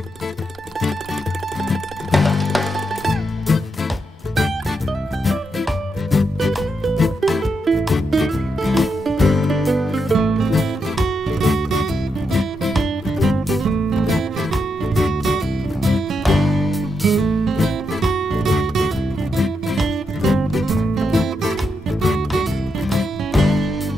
Bye.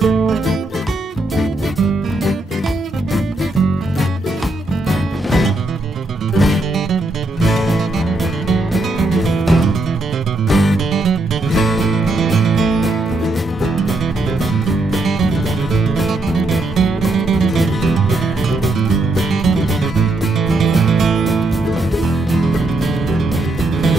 Música